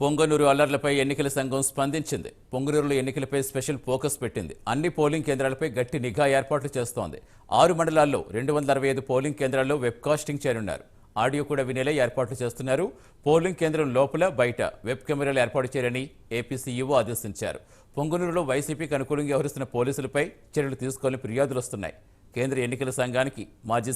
పొంగనూరు అల్లర్లపై ఎన్నికల సంఘం స్పందించింది. పొంగనూరులో ఎన్నికలపై స్పెషల్ ఫోకస్ పెట్టింది. అన్ని పోలింగ్ కేంద్రాలపై గట్టి నిఘా ఏర్పాట్లు చేస్తోంది. ఆరు మండలాల్లో రెండు వందల అరవై ఐదు పోలింగ్ కేంద్రాల్లో వెబ్కాస్టింగ్ చేయనున్నారు. ఆడియో కూడా వినేలా ఏర్పాట్లు చేస్తున్నారు. పోలింగ్ కేంద్రం లోపల బయట వెబ్ కెమెరాలు ఏర్పాటు చేయాలని ఏపీసీఈఓ ఆదేశించారు. పొంగనూరులో వైసీపీకి అనుకూలంగా వ్యవహరిస్తున్న పోలీసులపై చర్యలు తీసుకోవాలని ఫిర్యాదులు వస్తున్నాయి. కేంద్ర ఎన్నికల సంఘానికి మాజీ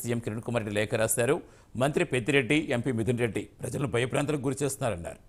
సీఎం కిరణ్ కుమార్ రెడ్డి లేఖ రాశారు. మంత్రి పెద్దిరెడ్డి ఎంపీ మిథున్ రెడ్డి ప్రజలను భయప్రాంతాలకు గురి చేస్తున్నారన్నారు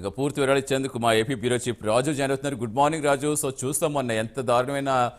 ఇక పూర్తి వివరాలు ఇచ్చేందుకు మా AP bureau chief Raju join అవుతున్నారు. Good morning Raju. సో చూస్తాం మొన్న ఎంత దారుణమైన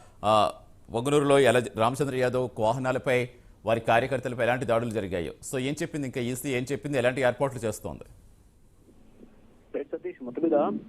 వగనూరులో ఎలా రామచంద్ర యాదవ్ వాహనాలపై వారి కార్యకర్తలపై ఎలాంటి దాడులు జరిగాయో. సో ఏం చెప్పింది ఇంకా ఈసీ? ఏం చెప్పింది? ఎలాంటి ఏర్పాట్లు చేస్తోంది? సతీష్ మొత్తం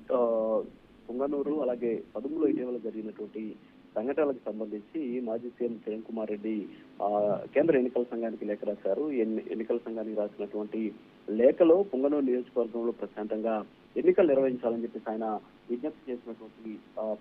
పొంగనూరు అలాగే పదుములో ఇటీవల జరిగినటువంటి సంఘటనలకు సంబంధించి మాజీ సీఎం కిరణ్ కుమార్ రెడ్డి ఆ, కేంద్ర ఎన్నికల సంఘానికి లేఖ రాశారు. ఎన్ని- ఎన్నికల సంఘానికి రాసినటువంటి లేఖలో పొంగనూరు నియోజకవర్గంలో ప్రశాంతంగా ఎన్నికలు నిర్వహించాలని చెప్పేసి ఆయన విజ్ఞప్తి చేసినటువంటి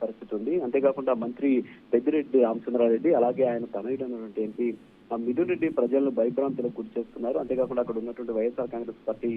పరిస్థితి ఉంది. అంతేకాకుండా మంత్రి పెద్దిరెడ్డి రామచంద్రారెడ్డి అలాగే ఆయన తనయుడైనటువంటి ఎంపీ మిథున్ రెడ్డి ప్రజలను భయభ్రాంతులకు గురి చేస్తున్నారు. అంతేకాకుండా అక్కడ ఉన్నటువంటి వైఎస్ఆర్ కాంగ్రెస్ పార్టీ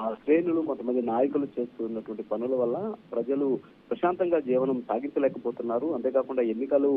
ఆ శ్రేణులు కొంతమంది నాయకులు చేస్తున్నటువంటి పనుల వల్ల ప్రజలు ప్రశాంతంగా జీవనం సాగించలేకపోతున్నారు. అంతేకాకుండా ఎన్నికలు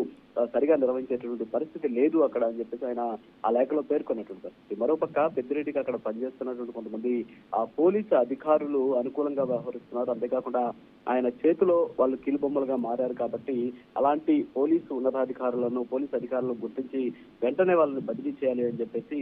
సరిగా నిర్వహించేటువంటి పరిస్థితి లేదు అక్కడ అని చెప్పేసి ఆయన ఆ లేఖలో పేర్కొన్నటువంటి పరిస్థితి. మరోపక్క పెద్దిరెడ్డికి అక్కడ పనిచేస్తున్నటువంటి కొంతమంది ఆ పోలీసు అధికారులు అనుకూలంగా వ్యవహరిస్తున్నారు. అంతేకాకుండా ఆయన చేతిలో వాళ్ళు కీలుబొమ్మలుగా మారారు కాబట్టి అలాంటి పోలీసు ఉన్నతాధికారులను పోలీసు అధికారులను గుర్తించి వెంటనే వాళ్ళని బదిలీ చేయాలి అని చెప్పేసి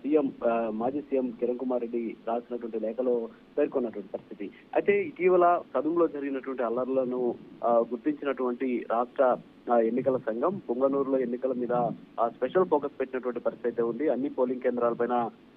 సీఎం మాజీ సీఎం కిరణ్ కుమార్ రెడ్డి రాసినటువంటి లేఖలో పేర్కొన్నటువంటి పరిస్థితి. అయితే ఇటీవల కదుములో జరిగినటువంటి అల్లర్లను గుర్తించినటువంటి రాష్ట్ర ఎన్నికల సంఘం పుంగనూరులో ఎన్నికల మీద స్పెషల్ ఫోకస్ పెట్టినటువంటి పరిస్థితి అయితే ఉంది. అన్ని పోలింగ్ కేంద్రాలపైన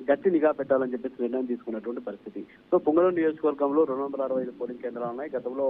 గట్టి నిఘా పెట్టాలని చెప్పేసి నిర్ణయం తీసుకున్నటువంటి పరిస్థితి. సో పుంగనూరు నియోజకవర్గంలో రెండు వందల అరవై ఐదు పోలింగ్ కేంద్రాలు ఉన్నాయి. గతంలో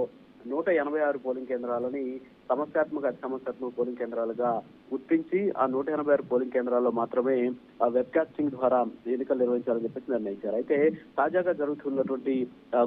నూట ఎనభై ఆరు పోలింగ్ కేంద్రాలని సమస్యాత్మక అతి సమస్యాత్మక పోలింగ్ కేంద్రాలుగా గుర్తించి ఆ నూట ఎనభై ఆరు పోలింగ్ కేంద్రాల్లో మాత్రమే ఆ వెబ్ కాస్టింగ్ ద్వారా ఎన్నికలు నిర్వహించాలని చెప్పేసి నిర్ణయించారు. అయితే తాజాగా జరుగుతున్నటువంటి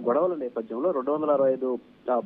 గొడవల నేపథ్యంలో రెండు వందల అరవై ఐదు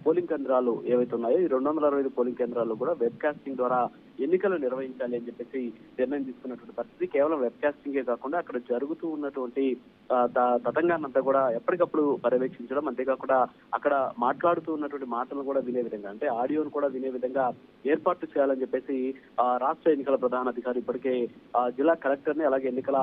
పోలింగ్ కేంద్రాలు ఏవైతే ఉన్నాయో ఈ రెండు వందల అరవై ఐదు పోలింగ్ కేంద్రాల్లో కూడా వెబ్ కాస్టింగ్ ద్వారా ఎన్నికలు నిర్వహించాలి అని చెప్పేసి నిర్ణయం తీసుకున్నటువంటి పరిస్థితి కేవలం వెబ్కాస్టింగే కాకుండా అక్కడ జరుగుతూ ఉన్నటువంటి ఆ, తతంగాన్ని అంతా కూడా ఎప్పటికప్పుడు పర్యవేక్షించడం అంతేకాకుండా అక్కడ మాట్లాడుతూ ఉన్నటువంటి మాటలను కూడా వినే విధంగా అంటే ఆడియోను కూడా వినే విధంగా ఏర్పాట్లు చేయాలని చెప్పేసి ఆ, రాష్ట్ర ఎన్నికల ప్రధాన అధికారి ఇప్పటికే ఆ, జిల్లా కలెక్టర్ని అలాగే ఎన్నికల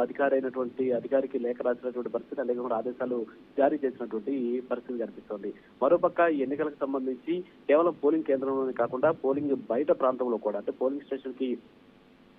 అధికారి అయినటువంటి అధికారికి లేఖ రాసినటువంటి పరిస్థితి అంతేకాకుండా ఆదేశాలు జారీ చేసినటువంటి పరిస్థితి కనిపిస్తోంది. మరోపక్క ఈ ఎన్నికలకు సంబంధించి కేవలం పోలింగ్ కేంద్రంలోనే కాకుండా పోలింగ్ బయట ప్రాంతంలో కూడా అంటే పోలింగ్ స్టేషన్కి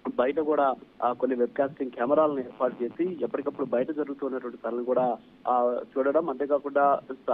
బయట కూడా కొన్ని వెబ్ కాస్టింగ్ కెమెరాలను ఏర్పాటు చేసి ఎప్పటికప్పుడు బయట జరుగుతున్నటువంటి తనను కూడా ఆ, చూడడం. అంతేకాకుండా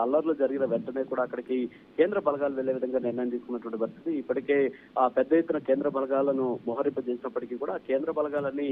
అల్లర్లు జరిగిన వెంటనే కూడా అక్కడికి కేంద్ర బలగాలు వెళ్ళే విధంగా నిర్ణయం తీసుకున్నటువంటి పరిస్థితి. ఇప్పటికే ఆ, పెద్ద ఎత్తున కేంద్ర బలగాలను మోహరింపజేసినప్పటికీ కూడా కేంద్ర బలగాలన్నీ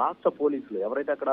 రాష్ట్ర పోలీసులు ఎవరైతే అక్కడ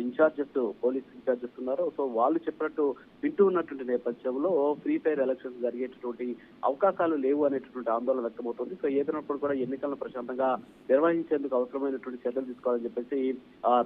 ఇన్ఛార్జెస్ పోలీస్ ఇన్ఛార్జెస్ ఉన్నారో సో వాళ్ళు చెప్పినట్టు వింటూ ఉన్నటువంటి నేపథ్యంలో ఫ్రీ ఫైర్ ఎలక్షన్స్ జరిగేటటువంటి అవకాశాలు లేవు అనేటటువంటి ఆందోళన వ్యక్తమవుతుంది. సో ఏదైనప్పుడు కూడా ఎన్నికలను ప్రశాంతంగా నిర్వహించేందుకు అవసరమైనటువంటి చర్యలు తీసుకోవాలని చెప్పేసి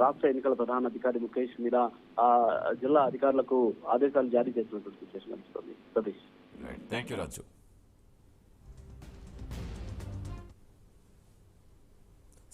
రాష్ట్ర ఎన్నికల ప్రధాన అధికారి ముఖేష్ మీద జిల్లా అధికారులకు ఆదేశాలు జారీ చేసినటువంటి సిచ్యువేషన్ కనిపిస్తుంది. సతీష్. థ్యాంక్ యూ రాజు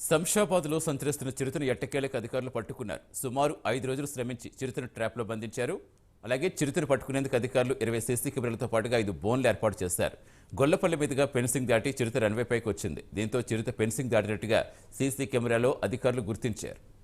శంషాబాద్లో సంచరిస్తున్న చిరుతను ఎట్టకేలకు అధికారులు పట్టుకున్నారు. సుమారు ఐదు రోజులు శ్రమించి చిరుతను ట్రాప్లో బంధించారు. అలాగే చిరుతను పట్టుకునేందుకు అధికారులు ఇరవై సీసీ కెమెరాలతో పాటుగా ఐదు బోన్లు ఏర్పాటు చేశారు. గొల్లపల్లి మీదుగా ఫెన్సింగ్ దాటి చిరుత రన్వేపైకి వచ్చింది. దీంతో చిరుత ఫెన్సింగ్ దాటినట్టుగా సీసీ కెమెరాలో అధికారులు గుర్తించారు.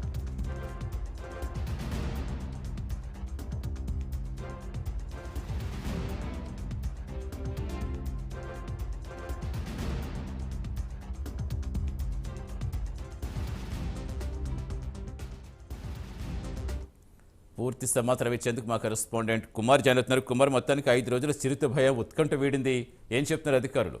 పూర్తి సమాచారం ఇచ్చేందుకు మా కరెస్పాండెంట్ కుమార్ జాయిన్ అవుతున్నారు. కుమార్ మొత్తానికి ఐదు రోజుల చిరుత భయం ఉత్కంఠ వీడింది. ఏం చెప్తున్నారు అధికారులు?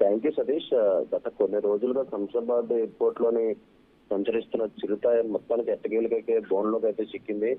Thank you Satish. గత కొన్ని రోజులుగా శంషాబాద్ ఎయిర్పోర్ట్లోని సంచరిస్తున్న చిరుత మొత్తానికి ఎట్టగేలకైతే బోన్లోకి అయితే చిక్కింది.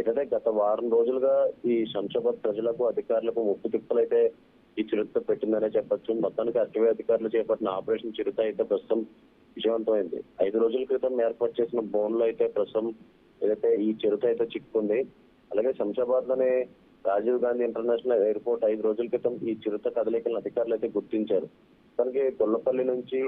ఇటనే గత వారం రోజులుగా ఈ శంషాబాద్ ప్రజలకు అధికారులకు ముప్పు తిప్పలైతే ఈ చిరుత పెట్టిందనే చెప్పొచ్చు. మొత్తానికి అటవీ అధికారులు చేపట్టిన ఆపరేషన్ చిరుత అయితే ప్రస్తుతం విజయవంతమైంది. ఐదు రోజుల క్రితం ఏర్పాటు చేసిన బోన్లో అయితే ప్రస్తుతం ఏదైతే ఈ చిరుత అయితే చిక్కుంది అలాగే శంషాబాద్లోనే రాజీవ్ గాంధీ ఇంటర్నేషనల్ ఎయిర్పోర్ట్ ఐదు రోజుల క్రితం ఈ చిరుత కదలికలను అధికారులు అయితే గుర్తించారు. దానికి గొల్లపల్లి నుంచి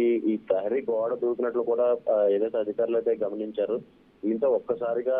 ఈ ఈ ప్రహరీ గోడ దూకినట్లు కూడా ఏదైతే అధికారులు అయితే గమనించారు దీంతో ఒక్కసారిగా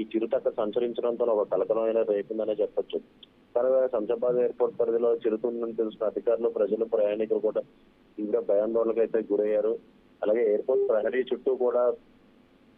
ఈ చిరుత అక్కడ సంచరించడంతో ఒక కలకలమైన రేపిందనే చెప్పొచ్చు. కానీ శంషాబాద్ ఎయిర్పోర్ట్ పరిధిలో చిరుత ఉందని తెలిసిన అధికారులు ప్రజలు ప్రయాణికులు కూడా ఇంకా భయాందోళనకు అయితే గురయ్యారు. అలాగే ఎయిర్పోర్ట్ ప్రహరీ చుట్టూ కూడా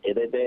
ఏదైతే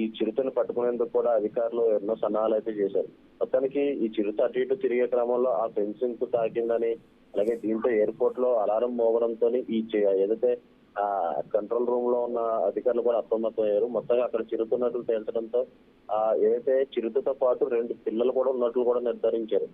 ఈ చిరుతను పట్టుకునేందుకు కూడా అధికారులు ఎన్నో సన్నాహాలు అయితే చేశారు. మొత్తానికి ఈ చిరుత అటు ఇటు తిరిగే క్రమంలో ఆ ఫెన్సింగ్కు తాకిందని అలాగే దీంతో ఎయిర్పోర్ట్లో అలారం మోగడంతో ఈ ఏదైతే ఆ కంట్రోల్ రూమ్లో ఉన్న అధికారులు కూడా అప్రమత్తం అయ్యారు మొత్తంగా అక్కడ చిరుతున్నట్లు తేల్చడంతో ఆ ఏదైతే చిరుతతో పాటు రెండు పిల్లలు కూడా ఉన్నట్లు కూడా నిర్ధారించారు.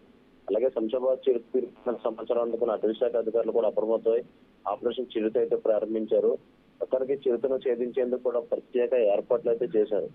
అలాగే శంషాబాద్ చిరుత సమాచారం అందుకున్న అటవీ శాఖ అధికారులు కూడా అప్రమత్తమై ఆపరేషన్ చిరుత అయితే ప్రారంభించారు. మొత్తానికి చిరుతను ఛేదించేందుకు కూడా ప్రత్యేక ఏర్పాట్లు అయితే చేశారు.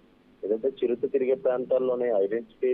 ఏదైతే చిరుత తిరిగే ప్రాంతాల్లోనే ఐడెంటిఫై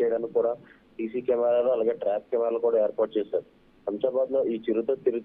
చేయడానికి కూడా సీసీ కెమెరాలు అలాగే ట్రాప్ కెమెరాలు కూడా ఏర్పాటు చేశారు. శంషాబాద్లో ఈ చిరుత తిరు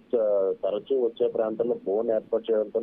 తరచూ వచ్చే ప్రాంతంలో బోన్ ఏర్పాటు చేయడంతో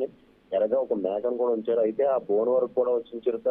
ఎరగా ఒక మేకను కూడా ఉంచారు. అయితే ఆ బోన్ వరకు కూడా వచ్చిన చిరుత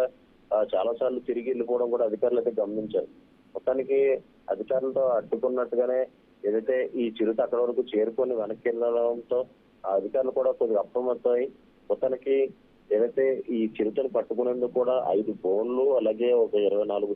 చాలా సార్లు తిరిగి వెళ్ళిపోవడం కూడా అధికారులు అయితే గమనించారు. మొత్తానికి అధికారులతో అడ్డుకున్నట్టుగానే ఏదైతే ఈ చిరుత అక్కడ వరకు చేరుకొని వెనక్కి వెళ్ళడంతో అధికారులు కూడా కొద్దిగా అప్రమత్తమై మొత్తానికి ఏదైతే ఈ చిరుతను పట్టుకునేందుకు కూడా ఐదు బోన్లు అలాగే ఒక ఇరవై నాలుగు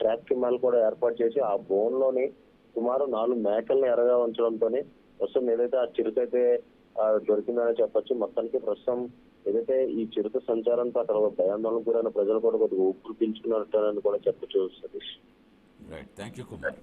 ట్రాప్ కిమ్మాలు కూడా ఏర్పాటు చేసి ఆ బోన్లోని సుమారు నాలుగు మేకల్ని ఎరగా ఉంచడంతో ప్రస్తుతం ఏదైతే ఆ చిరుత అయితే దొరికిందని చెప్పొచ్చు. మొత్తానికి ప్రస్తుతం ఏదైతే ఈ చిరుత సంచారంతో అక్కడ భయాందోళన గురైన ప్రజలు కూడా కొద్దిగా ఊపిరి పీల్చుకున్నట్టు కూడా చెప్పచ్చు Satish. Right thank you Kumar